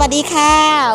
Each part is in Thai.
วัสดีค่ะ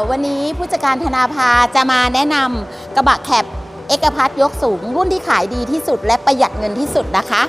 วันนี้ผู้จัดการธนาภาจะมาแนะนำกระบะแคปเอกพัทยกสูงรุ่นที่ขายดีที่สุดและประหยัดเงินที่สุดนะคะ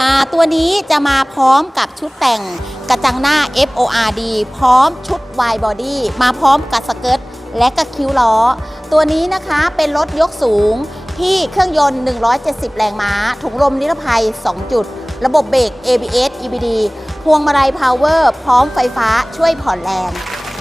อ่าตัวนี้จะมาพร้อมกับชุดแต่งกระจังหน้า FORD พร้อมชุด Wide Body มาพร้อมกับสเกิร์ตและก็คิ้วล้อ ตัวนี้นะคะเป็นรถยกสูงที่เครื่องยนต์ 170 แรงม้า ถุงลมนิรภัย 2 จุด ระบบเบรก ABS EBD พวงมาลัยพาวเวอร์ พร้อมไฟฟ้าช่วยผ่อนแรง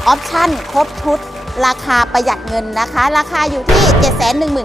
ออปชั่นครบชุด ราคาประหยัดเงินนะคะ ราคาอยู่ที่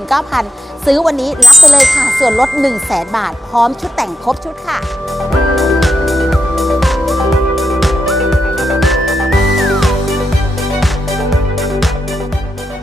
719,000 ซื้อวันนี้รับไปเลยค่ะ ส่วนลด 1 0 0 0 0แบาท พร้อมชุดแต่งครบชุดค่ะ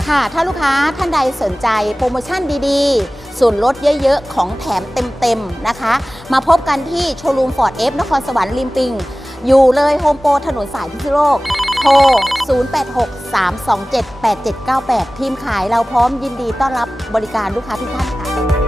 ค่ะถ้าลูกค้าท่านใดสนใจโปรโมชั่นดีๆ ส่วนลดเยอะๆ ของแถมเต็มๆ นะคะ มาพบกันที่โชว์รูมฟอร์ดเอฟนครสวรรค์ริมปิง อยู่เลยโฮมโปรถนนสายพิษณุโลก โทร 0863278798 ทีมขายเราพร้อมยินดีต้อนรับบริการลูกค้าทุกท่านค่ะ